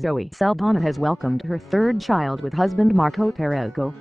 Zoe Saldana has welcomed her third child with husband Marco Perego.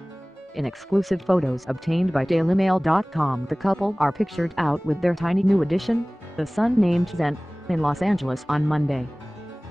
In exclusive photos obtained by DailyMail.com the couple are pictured out with their tiny new addition, the son named Zen, in Los Angeles on Monday.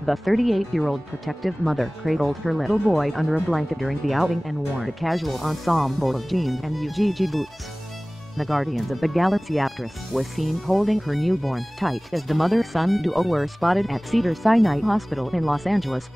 The 38-year-old protective mother cradled her little boy under a blanket during the outing and wore a casual ensemble of jeans and UGG boots. The Guardians of the Galaxy actress was seen holding her newborn tight as the mother-son duo were spotted at Cedars-Sinai Hospital in Los Angeles.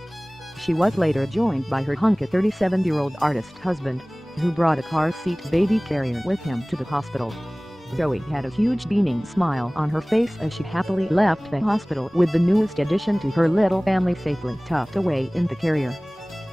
She was later joined by her hunka 37-year-old artist husband, who brought a car seat baby carrier with him to the hospital. Zoe had a huge beaming smile on her face as she happily left the hospital with the newest addition to her little family safely tucked away in the carrier.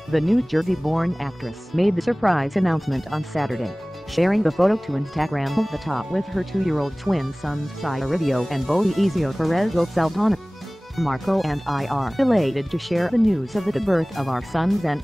The New Jersey-born actress made the surprise announcement on Saturday sharing the photo to Instagram of the top with her two-year-old twin sons Cyrivio and Bowie Ezio Perego Saldana. Marco and I are elated to share the news of the birth of our sons and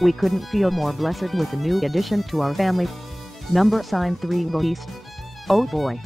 we couldn't feel more blessed with the new addition to our family. Number sign 3 Go East. Oh boy.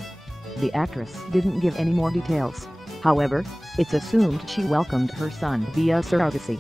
The actress didn't give any more details. However, it's assumed she welcomed her son via surrogacy.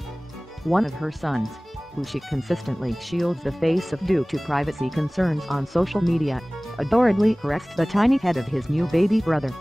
One of her sons, who she consistently shields the face of due to privacy concerns on social media, adoringly caressed the tiny head of his new baby brother.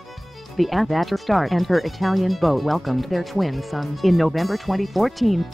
The Avatar star and her Italian beau welcomed their twin sons in November 2014.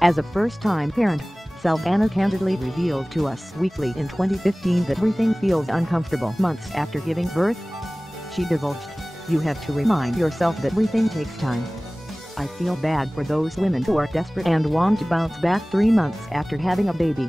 As a first-time parent, Saldana candidly revealed to Us Weekly in 2015 that everything feels uncomfortable months after giving birth. She divulged, You have to remind yourself that everything takes time. I feel bad for those women who are desperate and want to bounce back three months after having a baby.